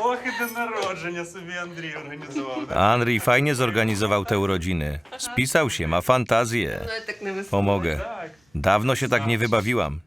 Ох, і день народження собі Андрій організував. да? Andrii fajnie zorganizował te urodziny. Spisał się, ma fantazję. No ja tak nie wysłucham. Pomogę. Так. Dawno się tak nie wybawiłam.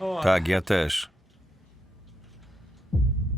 О, Tak, ja też.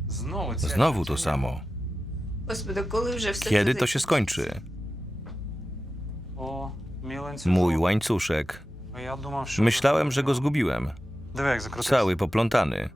Знову ця Znowu to дівчина. samo. Господи, коли вже все Kiedy це to się skończy? О, мій ланцюжок. Mój łańcuszek. А я думав, що... Myślałem, że go zgubiłem. Диви, як закрутився. Cały poplątany.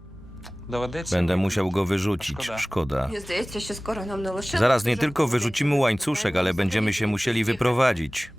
Доведеться. Będę musiał go wyrzucić. Szkoda. Мені здається, що скоро нам не лише... Zaraz nie tylko wyrzucimy łańcuszek, ale będziemy się musieli wyprowadzić.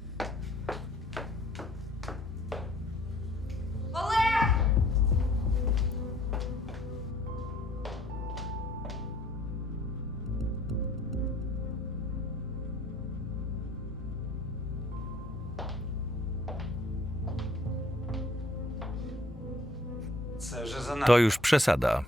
To już przesada.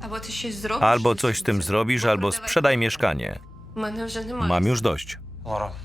Albo ty się zrobisz. Albo coś z tym zrobisz, albo sprzedaj mieszkanie. Mam już dość.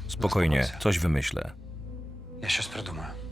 Spokojnie, coś wymyślę. Ja się sprydumaję.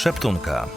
Szeptunka.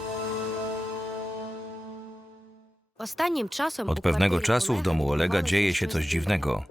Od pewnego czasu w domu Olega dzieje się coś dziwnego.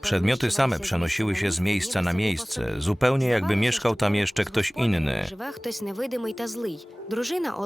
Przedmioty same przenosiły się z miejsca na miejsce, zupełnie jakby mieszkał tam jeszcze ktoś inny.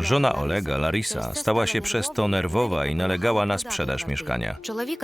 Żona Olega, Larisa, stała się przez to nerwowa i nalegała na sprzedaż mieszkania.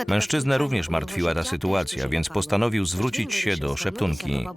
Mężczyznę również martwiła ta sytuacja, więc postanowił zwrócić się do szeptunki.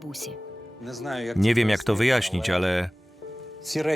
Nie wiem, jak to wyjaśnić, ale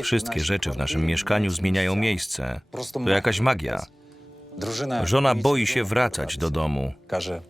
Wszystkie rzeczy w naszym mieszkaniu zmieniają miejsce. To jakaś magia. Żona boi się wracać do domu.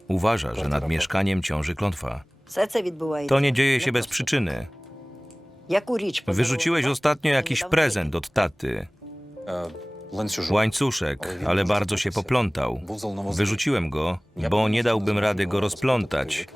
Uważa, że nad mieszkaniem ciąży klątwa. To nie dzieje się bez przyczyny. Wyrzuciłeś ostatnio jakiś prezent od taty. Łańcuszek, ale bardzo się poplątał. Wyrzuciłem go, bo nie dałbym rady go rozplątać.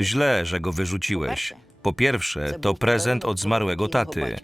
Źle, że go wyrzuciłeś. Po pierwsze, to prezent od zmarłego taty.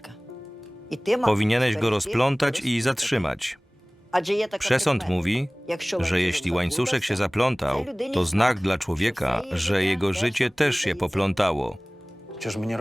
Powinieneś go rozplątać i zatrzymać. Przesąd mówi, że jeśli łańcuszek się zaplątał, to znak dla człowieka, że jego życie też się poplątało.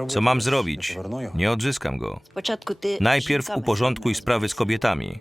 Co mam zrobić? Nie odzyskam go. Najpierw uporządkuj sprawy z kobietami.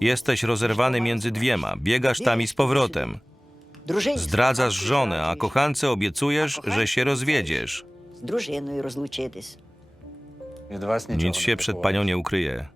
Jesteś rozerwany między dwiema, biegasz tam i z powrotem. Zdradzasz żonę, a kochance obiecujesz, że się rozwiedziesz З дружиною розлучитись. Від вас нічого Nic не się przed приховую. panią nie ukryje.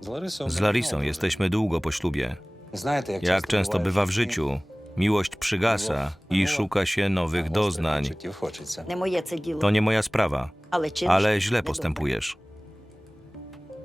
З Ларисою Z ми Larisą давно jesteśmy długo po ślubie. Знаєте, як, Jak często буває bywa w житті, życiu, miłość przygasa i szuka się nowych гострих doznań. почуттів хочеться. Не моє це діло. To nie moja sprawa, Але чиниш ale źle недобре. postępujesz.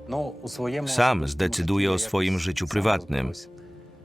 Ну, у своєму Sam особистому zdecyduję житті o я swoim якось życiu сам prywatnym. розберусь.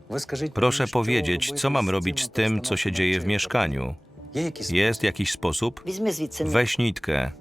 Ви скажіть Proszę мені, що powiedzieć, робити co mam з robić z цими tym, co się постановками dzieje w чи mieszkaniu. Є якісь Jest jakiś sposób? Візьми звідси нить. Weź nitkę,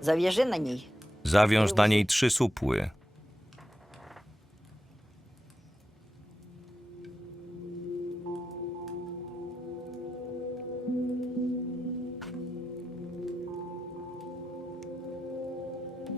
Зав'яжи на ній. zawiąż na niej trzy supły.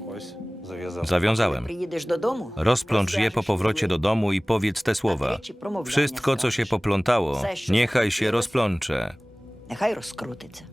Ось, зав'язав. Zawiązałem. Приїдеш додому. Rozplącz je po розв'яжеш powrocie do domu i powiedz te słowa. Тричі промовляння Wszystko, co się скажеш. poplątało, niechaj się rozplącze. Нехай розкрутиться.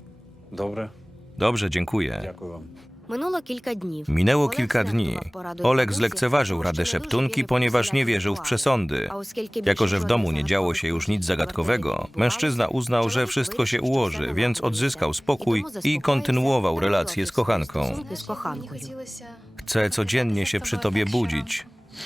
Добре, Dobrze, dziękuję. дякую вам. Minęło kilka dni. Minęło Oleg kilka dni. traktował poradę Oleg Lucy, zlekceważył bo radę jeszcze nie szeptunki, wierzył w ponieważ nie posylanie wierzył w władzy. przesądy. A oskielki Jako, że w większość domu władzy nie działo się już nic zagadkowego, mężczyzna uznał, że wszystko się ułoży, więc odzyskał spokój i kontynuował relacje z kochanką. Stosunki z kochanką. Chcę codziennie się przy tobie budzić,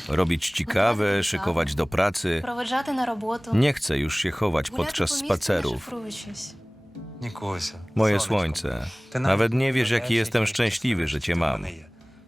robić ci kawę, szykować do pracy. Проведжати на роботу. Nie chcę już się chować гуляти podczas по місту, не spacerów. шифруючись. Нікося. Moje сонечко, słońce, ти nawet nie wiesz, уявляєш, jaki jestem який szczęśliwy, że cię mam. в мене є.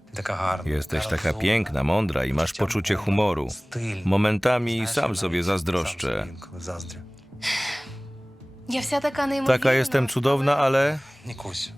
Ти така гарна. Jesteś taka розумна, piękna, mądra i masz poczucie humoru. стильна. Momentami Знаєш, sam я sobie навіть zazdroszczę. сам собі інколи заздрю. Я вся така неймовірна. Taka jestem cudowna, ale Нікуся,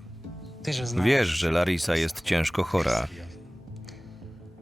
ти ж знаєш, wiesz, że Larisa jest ciężko chora.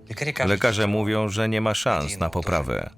Лікарі кажуть, Lekarze що mówią, że nie ma szans na poprawę.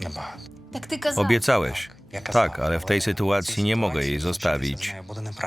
небагато. Так ти казав. Obiecałeś. Tak, ale w tej sytuacji nie mogę jej zostawić.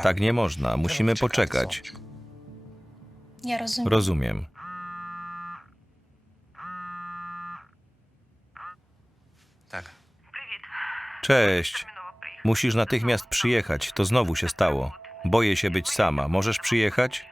Tak nie można, musimy poczekać. Ja rozumiem. Rozumiem. Cześć. Musisz natychmiast przyjechać, to znowu się stało. Boję się być sama. Możesz przyjechać?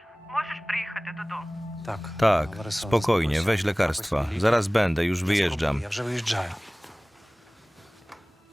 Tak, tak spokojnie, weź lekarstwa. Zaraz będę, już wyjeżdżam.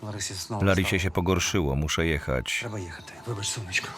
Я вже виїжджаю. Ларисі знову Larisie стало. się pogorszyło, muszę jechać. Треба їхати. Вибач, сонечко.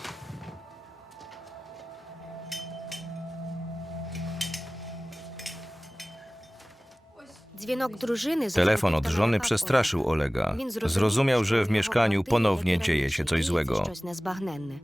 Дзвінок дружини Telefon od зробив żony Віктора przestraszył Olega. Він Zrozumiał, że w що mieszkaniu його ponownie квартирі dzieje się coś діється złego. Щось незбагненне.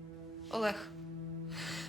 Олег.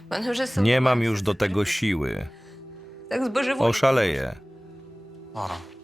в Мене вже сил Nie mam немає już це do tego терпіти. siły. Так збожеволію. Oszaleję. Лара, рідна моя.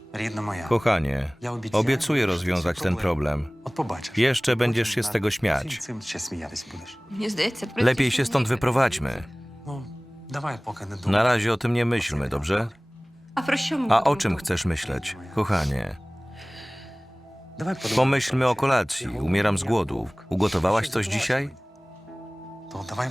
Kochanie, obiecuję rozwiązać ten problem. Jeszcze będziesz się z tego śmiać. Lepiej się stąd wyprowadźmy. Na razie o tym nie myślmy, dobrze? A o czym chcesz myśleć, kochanie? Pomyślmy o kolacji. Umieram z głodu. Ugotowałaś coś dzisiaj?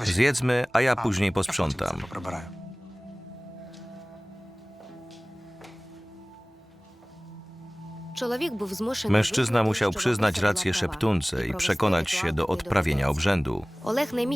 Zjedzmy, a ja później posprzątam. Mężczyzna musiał przyznać rację szeptunce i przekonać się do odprawienia obrzędu.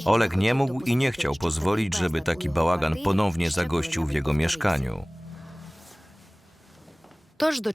Oleg nie mógł i nie chciał pozwolić, żeby taki bałagan ponownie zagościł w jego mieszkaniu.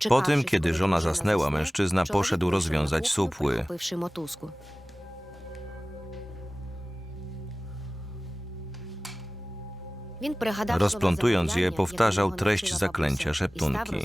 Po tym, kiedy żona zasnęła, mężczyzna poszedł rozwiązać supły. Rozplątując je, powtarzał treść zaklęcia szeptunki.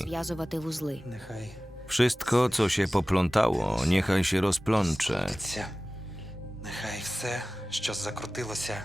став розв'язувати вузли. Нехай Wszystko, co się poplątało, niechaj się rozplącze. скрутиться. Нехай все, що закрутилося,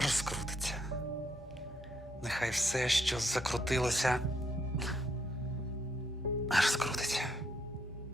розкрутиться. Нехай все, що закрутилося, розкрутиться.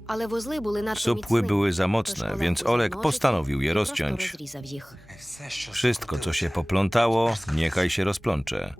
Але вузли були надто Supły міцними, były za тож mocne, Олег więc узяв Oleg ножиці postanowił je і просто rozciąć. розрізав їх. Нехай все, що Wszystko, co się закрутилося, poplątało, niechaj się rozplącze.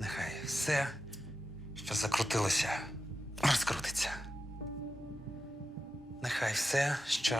Нехай все, що закрутилося, розкрутиться. Нехай все, що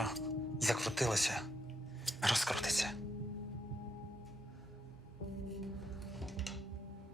закрутилося, розкрутиться.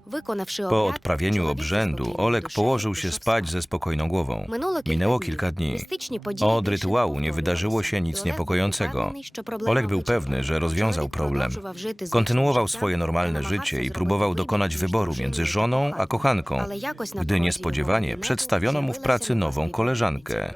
Виконавши Po обряд, odprawieniu чоловік obrzędu, заспокійно Oleg душею położył się пішов spać спати. ze spokojną głową. Минуло кілька Minęło днів. kilka dni. Mistyczні події Od більше rytuału не nie wydarzyło się nic повторювалися. Олег був niepokojącego. впевнений, що проблема Oleg był вичерпана. pewny, że rozwiązał Człowiek problem. продовжував жити Kontynuował звичним swoje життям, normalne намагався życie i зробити próbował вибір dokonać між wyboru дружиною między і żoną a kochanką, Ale jakoś na gdy porozі niespodziewanie jego przedstawiono mu w gabinetu pracy zjawiła się nową nowa koleżankę.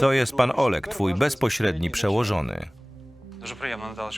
To jest pan Olek, twój bezpośredni przełożony.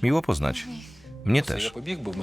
Miło poznać. Mnie też.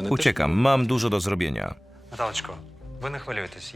Uciekam, mam dużo do zrobienia.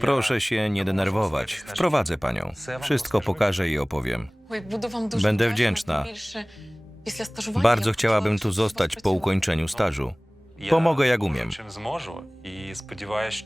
Proszę się nie denerwować. Wprowadzę panią. Wszystko pokażę i opowiem. Będę wdzięczna. Bardzo chciałabym tu zostać po ukończeniu stażu. Pomogę jak umiem.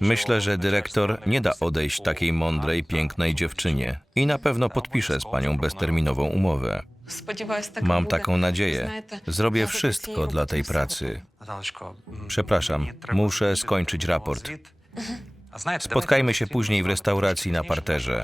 Myślę, że dyrektor nie da odejść takiej mądrej, pięknej dziewczynie i na pewno podpisze z panią bezterminową umowę. Mam taką nadzieję. Zrobię wszystko dla tej pracy. Przepraszam, muszę skończyć raport. Spotkajmy się później w restauracji na parterze.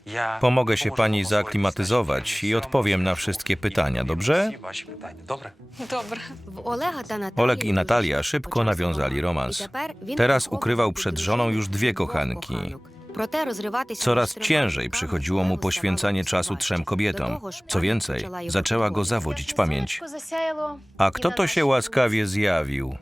restauraні на першому поверсі. Ja Pomogę się poможу pani вам освоїти zaaklimatyzować значення i всьому, odpowiem na розкажу wszystkie і pytania, відповім dobrze? всі ваші питання. Добре? Добре. В Олега та Наталії Oleg i Natalia дуже szybko почався nawiązali роман. romans. І tepер він Teraz приховував ukrywał від przed дружини żoną już dwie двох kochanki. коханок. Проте розриватися Coraz між трьома ciężej жінками przychodziło mu Олегу poświęcanie ставало czasu все trzem важче. kobietom. До того ж, Co пані więcej, почала його zaczęła go турбувати. zawodzić pamięć. Сонечко засяяло. A і kto на to нашій się łaskawie zjawił?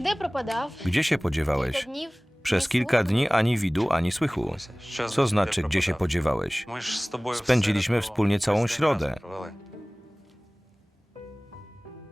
Де пропадав? Gdzie się Кілька podziewałeś? днів. Przez Ні kilka слуху. dni ani widu, ani słychu. Що Co значить, znaczy, де gdzie się пропадав? podziewałeś? Ми ж з тобою в Spędziliśmy середу wspólnie całą весь день разом środę. провели.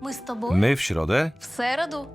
Ми з тобою? My w środę? В середу?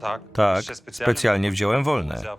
Так, Tak, ще specjalnie wziąłem wolne. взяв.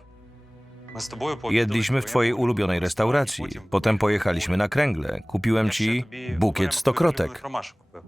Ми з тобою пообідали Jedliśmy w twojej твоєму ulubionej restauracji. потім Potem pojechaliśmy na kręgle. Kupiłem Я ще ci тобі bukiet окремо stokrotek. твою ромашку купив.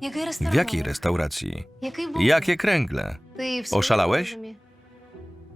Який W ресторан? jakiej restauracji? Який був? Jakie kręgle? Ти в Oszalałeś?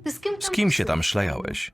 розумі? Ти з ким Z kim się tam szlajałeś?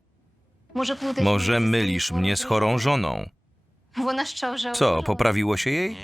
Може, плутаєш Może мене зі mylisz своєю mnie z хворою chorą żoną? Вона що, вже Co, одужала? poprawiło się jej? Ні.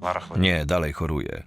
Лара хворіє. Nie, dalej choruje.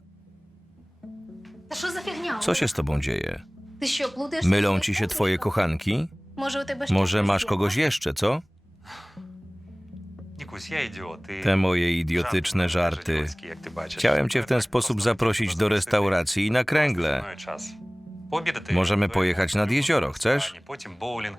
Та що за фігня? Co się z tobą dzieje? Ти що, плутаєш? Mylą зі ci się своєю twoje подружкою? kochanki? Може, у тебе ще Może хтось masz є? kogoś jeszcze, co? Нікусь, я ідіот. Ти Te moje жарти idiotyczne не żarty. жидівські, як ти бачиш. Chciałem cię w ten Так, sposób просто zaprosić do просто restauracji i na зі kręgle. мною час. Пообідати Możemy в pojechać nad твоєму jezioro, ресторані, chcesz? Потім боулінг.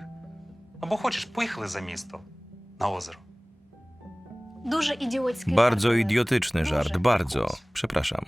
Або хочеш, поїхали за місто на озеро. Дуже ідіотський. Bardzo жарт. idiotyczny żart, bardzo. Przepraszam.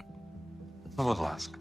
Ну, будь ласка.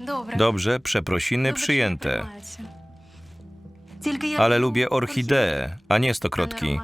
Добре. Dobrze, przeprosiny Вибачте, przyjęte. приймаються. Тільки я Ale люблю lubię orchidee, a nie а не stokrotki.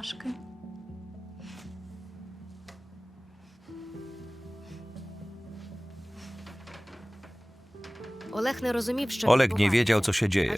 Oleg nie wiedział, co się dzieje.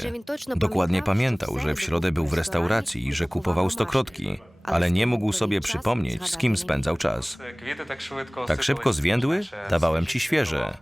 Dokładnie pamiętał, że w środę był w restauracji i że kupował stokrotki, ale nie mógł sobie przypomnieć, z kim spędzał czas. Tak, tak szybko zwiędły? Dawałem ci świeże.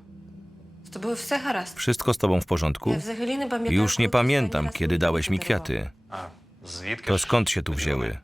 Wszystko z tobą w porządku? Już nie pamiętam, kiedy dałeś mi kwiaty. To skąd się tu wzięły?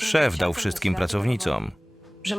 Szef dał wszystkim pracownicom.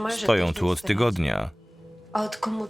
Stoją tu od tygodnia.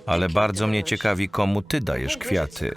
Ale bardzo mnie ciekawi, komu ty dajesz kwiaty.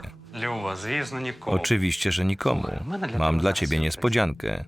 Oczywiście, że nikomu. Mam dla ciebie niespodziankę.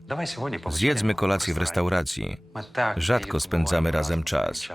Zjedzmy kolację w restauracji. Rzadko spędzamy razem czas.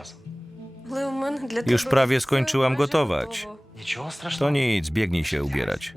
Już prawie skończyłam gotować. To nic, biegnij się ubierać.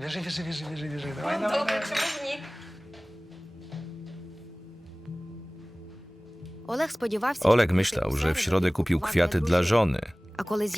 Oleg myślał, że w środę kupił kwiaty dla żony.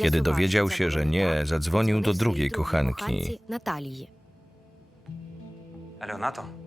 Kiedy dowiedział się, że nie, zadzwonił do drugiej kochanki.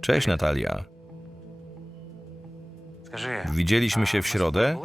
Cześć Natalia. Widzieliśmy się w środę?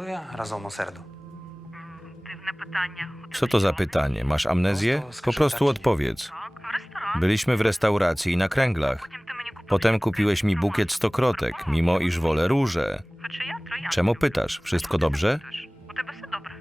Co to za pytanie? Masz amnezję? Po prostu odpowiedz. Byliśmy w restauracji i na kręglach. Potem kupiłeś mi bukiet stokrotek, mimo iż wolę róże. Czemu pytasz? Wszystko dobrze?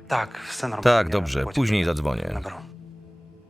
Так, все нормально. Tak, я dobrze. потім Później zadzwonię. наберу.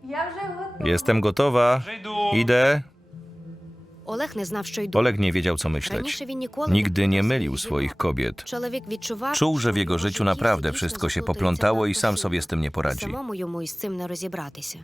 Я вже готова. Jestem gotowa. Вже йду. Idę. Олег не знав, що й думати. Oleg nie wiedział, co myśleć. Раніше він ніколи Nigdy nie впускав mylił своїх swoich жінок. kobiet. Чоловік відчував, Czuł, że w jego його życiu житті naprawdę дійсно wszystko się заплутується poplątało i sam надто sobie z tym nie сильно. poradzi. Самому йому із цим не розібратися.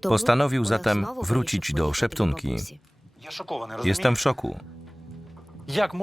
Тому Postanowił Олег zatem знову wrócić вирішив do поїхати szeptunki. бабусі. Я шокований, розумієш? Jestem w szoku.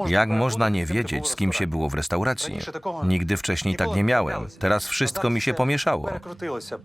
Jak można nie wiedzieć, z kim się było w restauracji? Nigdy wcześniej tak nie miałem. Teraz wszystko mi się pomieszało.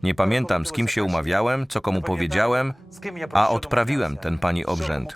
Nie pamiętam, z kim się umawiałem, co komu powiedziałem, a odprawiłem ten pani obrzęd.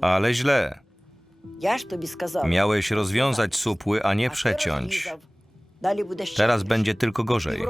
Ale źle. Miałeś rozwiązać supły, a nie przeciąć. Teraz będzie tylko gorzej.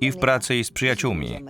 I w pracy, i z przyjaciółmi.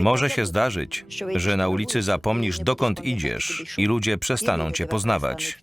Może się zdarzyć, że na ulicy zapomnisz, dokąd idziesz, i ludzie przestaną cię poznawać.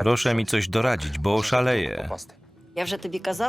Proszę mi coś doradzić, bo szaleję.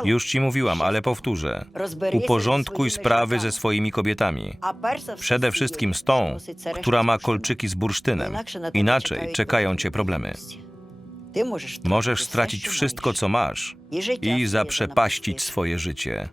Już ci mówiłam, ale powtórzę. Uporządkuj sprawy ze swoimi kobietami. Przede wszystkim z tą, która ma kolczyki z bursztynem. Inaczej czekają cię problemy. Możesz stracić wszystko, co masz i zaprzepaścić swoje życie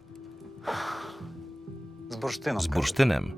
z bursztynem.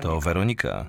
To Weronika.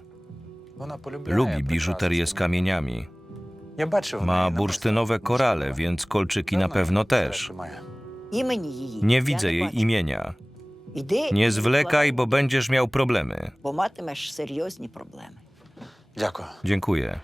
Lubi biżuterię z kamieniami. Ma bursztynowe korale, więc kolczyki na pewno też. Nie widzę jej imienia. Nie zwlekaj, bo będziesz miał problemy. Dziękuję.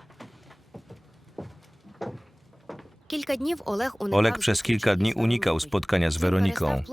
Olek przez kilka dni unikał spotkania z Weroniką.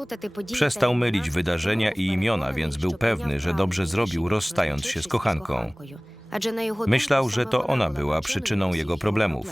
Przestał mylić wydarzenia i imiona, więc był pewny, że dobrze zrobił, rozstając się z kochanką. Myślał, że to ona była przyczyną jego problemów.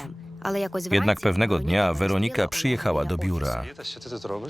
Jednak pewnego dnia Weronika przyjechała do biura.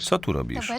Co tu robisz?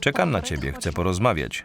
Czekam na ciebie, chcę porozmawiać.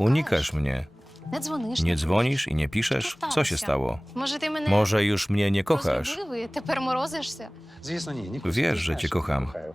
Unikasz mnie. Не дзвониш. Nie dzwonisz i nie piszesz? Co się stało? Може, ти мене Może już mnie nie kochasz? розлюбив і тепер морозишся? Звісно, ні. нікуди Wiesz, не że знаєш, cię що я kocham. кохаю.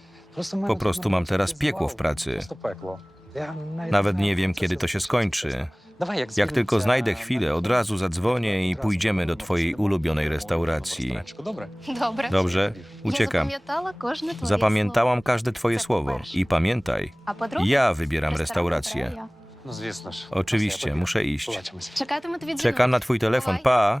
Просто, в мене Po тут prostu на mam teraz вулиці piekło w звал, pracy. Просто пекло. Я навіть Nawet знаю, nie wiem, це kiedy to się skończy. Давай, jak Jak tylko звільниться, znajdę chwilę, od razu zadzwonię i одразу pójdziemy do twojej поговоримо, ulubionej поговоримо, restauracji. поговоримо, Добре? Добре. Dobrze, Я uciekam. запам'ятала кожне твоє Zapamiętałam każde twoje Tak, słowo. popatrz. I pamiętaj, слово. А по-друге, ja wybieram ресторан restaurację. обираю я. Ну, звісно ж. Oczywiście, Ось я muszę побіг. iść. Побачимось. Czekатиму твій дзвінок. Czekam na twój telefon, Bye. pa!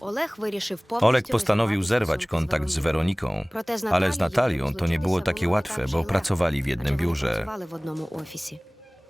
Олег вирішив повністю Oleg postanowił розірвати zerwać стосунки kontakt z Weroniką. Weroniką. Проте з Ale z Наталією Natalią to nie było розлучитися takie було не łatwe, так bo вже й pracowali w легко, jednym адже вони biurze. працювали в одному офісі.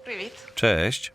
Привіт. Cześć,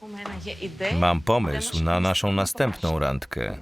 У мене є ідея. mam pomysł na naszą następną randkę.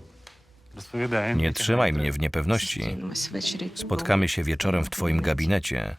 Розповідає. Nie trzymaj mnie w niepewności. Зустрінемось ввечері. Spotkamy się wieczorem w twoim gabinecie.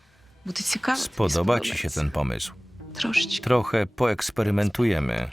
Spodoba ci się ten pomysł. Troszeczkę. Trochę poeksperymentujemy.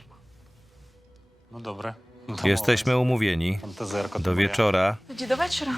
No dobre. No Jesteśmy umówieni. Do wieczora. Do wieczora.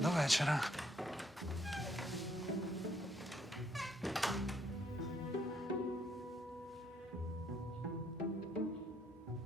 Do wieczora.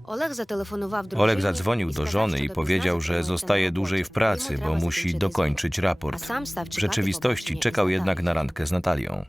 вечора. Олег зателефонував дружині Olek zadzwonił і do сказав, żony що i допізна powiedział, że затримується zostaje на dłużej w роботі. pracy, Йому bo треба musi закінчити dokończyć зв'язок. raport. A sam stав W чекати rzeczywistości побачення czekał із jednak na Наталією. randkę z Natalią.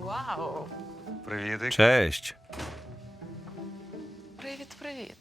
Вау. Привітик. Cześć! Привіт, привіт.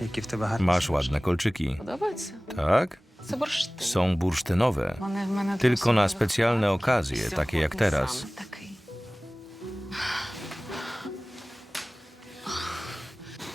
Які в тебе гарні. Masz ładne kolczyki. Подобається? Tak? Це бурштин. Są bursztynowe. Вони в мене Tylko na досить specjalne okazje, takie jak teraz. Сам такий.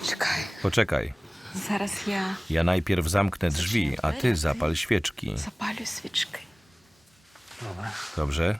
Чекай, Poczekaj, зараз я ja najpierw zamknę drzwi, a ty zapal świeczki. запалю свічки. Dobrze?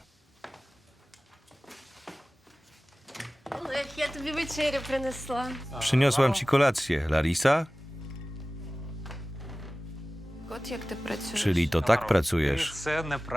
Олег, я тобі вечерю принесла. Przyniosłam ci kolację. Larisa? Czyli to tak pracujesz.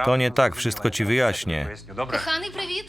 To nie tak, wszystko ci wyjaśnię.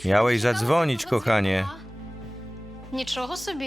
Miałeś zadzwonić, kochanie.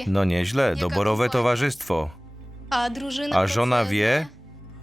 No nieźle, doborowe towarzystwo. A żona wie?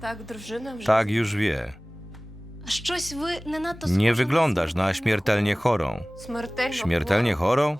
Tak, tak już wie. Nie wyglądasz na śmiertelnie chorą. Śmiertelnie chorą?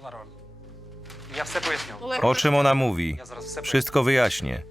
O czym ona mówi? Wszystko wyjaśnię.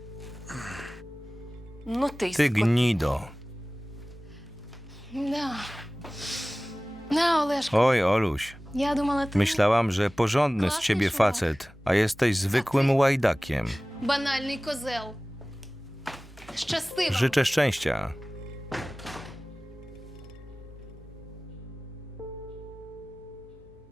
Ну ти, Ty gnido. Да. Да, Олешко, Oj, Oluś. я думала, ти Myślałam, że porządny z ciebie facet, a jesteś zwykłym łajdakiem. банальний козел. Щасти вам. Życzę szczęścia.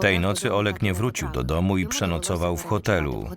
Tej nocy Oleg nie wrócił do domu i przenocował w hotelu.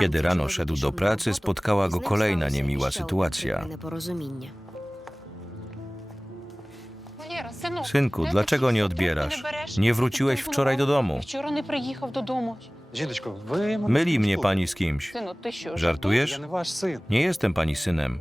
Kiedy rano szedł do pracy, spotkała go kolejna niemiła sytuacja. Synku, dlaczego nie odbierasz? Nie wróciłeś wczoraj do domu. Myli mnie pani z kimś. Żartujesz? Nie jestem pani synem.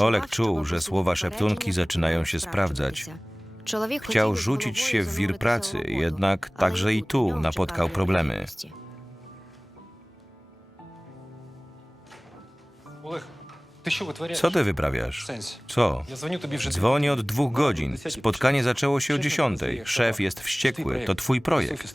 Olek czuł, że słowa szeptunki zaczynają się sprawdzać. Chciał rzucić się w wir pracy, jednak także i tu napotkał problemy. Co ty wyprawiasz? Co? Dzwonię od dwóch godzin. Spotkanie zaczęło się o dziesiątej. Szef jest wściekły. To twój projekt.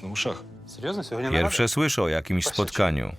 Pierwsze słyszę o jakimś spotkaniu.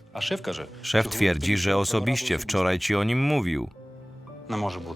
Szef twierdzi, że osobiście wczoraj ci o nim mówił.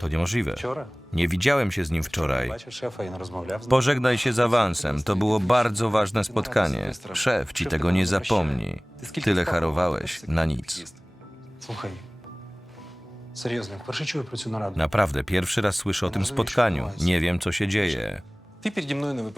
To niemożliwe. Nie widziałem się z nim wczoraj. Pożegnaj się z awansem. To było bardzo ważne spotkanie. Szef ci tego nie zapomni. Tyle harowałeś na nic. Naprawdę, pierwszy raz słyszę o tym spotkaniu. Nie wiem, co się dzieje.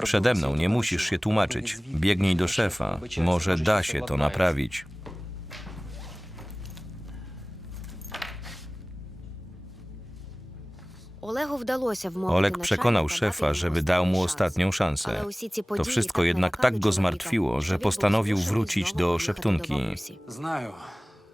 Przede mną nie musisz się tłumaczyć. Biegnij do szefa. Może da się to naprawić. Олегу вдалося вмовити Olek начальника przekonał дати szefa, йому żeby останній dał mu шанс. ostatnią Але szansę. усі ці To події wszystko так jednak налякали tak go чоловіка, zmartwiło, що że він був postanowił змушений wrócić знову do поїхати szeptunki. бабусі. Знаю.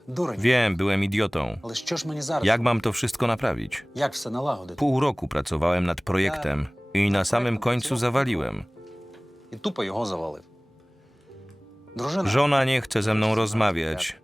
Дурень. Wiem, byłem idiotą. Але що ж мені зараз? Jak mam to wszystko naprawić? Як все налагодити? Pół roku pracowałem nad projektem i na samym końcu zawaliłem. І тупо його завалив. Дружина. Żona nie chce ze mną rozmawiać.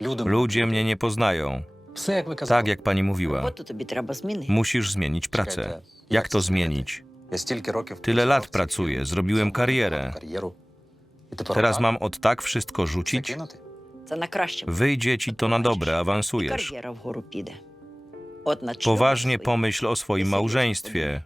Люди. Ludzie mnie nie poznają. Все, як ви казали. Tak jak pani mówiła. Роботу тобі треба змінити. Musisz zmienić pracę. Jak to zmienić? Я стільки років Tyle працював lat в цій pracuję, фірмі, zrobiłem зробив karierę. кар'єру. І тепер Teraz отак? mam od tak wszystko Все rzucić? кинути? Це на краще. Wyjdzie ci to na dobre, І awansujesz. кар'єра вгору піде. От на чому Poważnie своїй. pomyśl o swoim małżeństwie.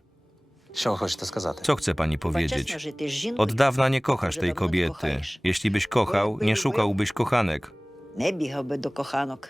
Що ви хочете сказати? Co chce pani Чесно powiedzieć? жити з жінкою, Od dawna nie kochasz Że tej dawno nie kobiety. kochajesz. Jeśli byś kochał, nie szukałbyś kochanek. не бігав би до коханок.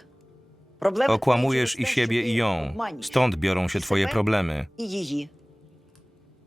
Проблеми Okłamujesz i твої через те, siebie, що i ти ją. обманюєш Stąd biorą się twoje problemy. І її.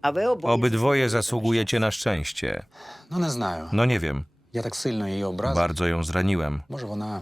А ви обоє Obydwoje заслуговуєте zasługujecie na szczęście. Ну не знаю. No nie wiem, Я так сильно її образив. bardzo ją zraniłem. Може, вона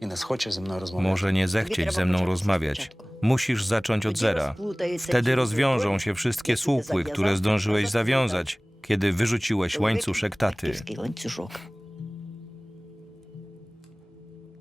і не схоче зі мною розмовляти. Może nie zechcieć ze mną rozmawiać. Musisz zacząć od zera. Wtedy rozwiążą się wszystkie słupły, które zdążyłeś zawiązać, kiedy wyrzuciłeś łańcuszek taty.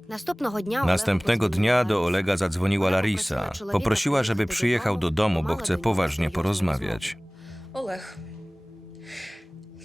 Następnego Олегу dnia подзвонила do Olega zadzwoniła Larisa. Poprosiła, żeby przyjechał do domu, bo chce poważnie porozmawiać. Олег.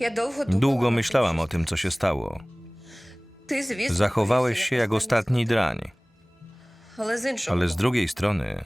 Я довго думала, Długo myślałam o tym, co się stało. Ти, звісно, Zachowałeś się jak останній. ostatni drań, Але з іншого ale z боку, drugiej strony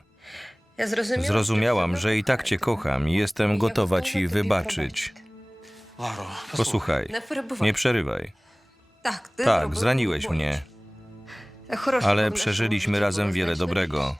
я зрозуміла, zrozumiałam, що że i tak cię kocham i jestem gotowa ci wybaczyć. Ларо, Posłuchaj, Не перебувай. nie przerywaj. Так, ти Tak, зробив zraniłeś боляче. mnie, Хорошого ale przeżyliśmy razem wiele dobrego.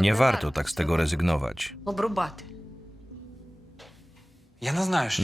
Nie warto tak z tego rezygnować.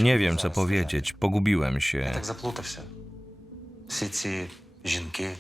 Nie wiem, co powiedzieć. Pogubiłem się.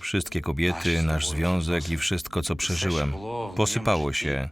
Wszystkie kobiety, nasz związek i wszystko, co przeżyłem, posypało się.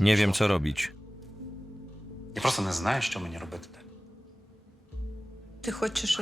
Nie wiem, co robić. Po prostu nie znasz, co mnie robić.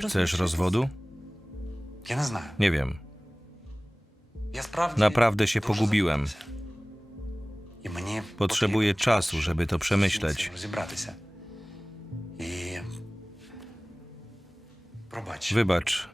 Chcesz rozwodu? Я не знаю. Nie wiem. Я справді Naprawdę się дуже pogubiłem. заплутався. І мені Potrzebuję потрібен час, czasu, żeby to щоб przemyśleć. з цим розібратися. І пробач. Wybacz,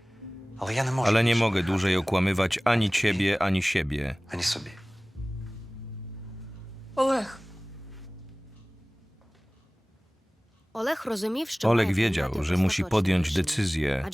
Але я не можу. ale nie більше mogę брехати dłużej okłamywać ani ciebie, ani siebie. ані собі. Олег, Oleg wiedział, że musi podjąć decyzję.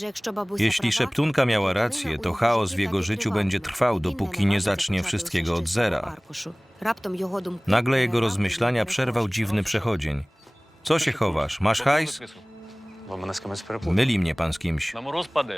Jeśli Szeptunka miała rację, to chaos w jego życiu będzie trwał, dopóki nie zacznie wszystkiego od zera. Nagle jego rozmyślania przerwał dziwny przechodzień. Co się chowasz? Masz hajs? Myli mnie pan z kimś.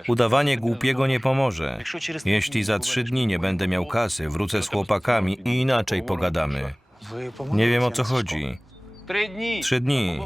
Udawanie głupiego nie pomoże. Jeśli za trzy dni nie będę miał kasy, wrócę z chłopakami i inaczej pogadamy. Nie wiem o co chodzi. Trzy dni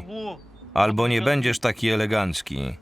albo nie będziesz taki elegancki.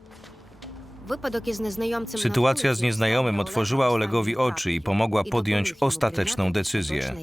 Sytuacja z nieznajomym otworzyła Olegowi oczy i pomogła podjąć ostateczną decyzję.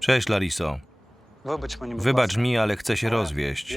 Cześć, Lariso. Wybacz mi, ale chcę się rozwieść.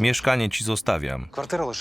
Mieszkanie ci zostawiam.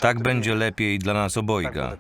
Tak będzie lepiej dla nas obojga.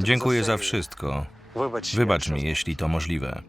Dziękuję za wszystko. Wybacz mi, jeśli to możliwe.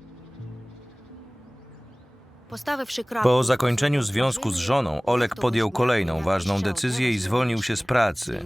Po zakończeniu związku z żoną, Olek podjął kolejną ważną decyzję i zwolnił się z pracy,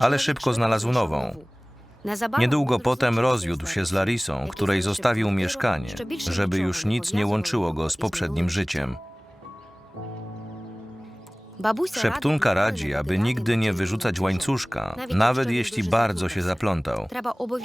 ale szybko znalazł nową. Niedługo potem rozwiódł się z Larisą, której zostawił mieszkanie, żeby już nic nie łączyło go z poprzednim życiem. Szeptunka radzi, aby nigdy nie wyrzucać łańcuszka, nawet jeśli bardzo się zaplątał.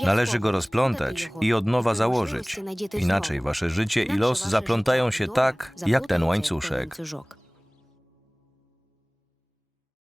Należy go rozplątać i od nowa założyć. Inaczej wasze życie i los zaplątają się tak, jak ten łańcuszek.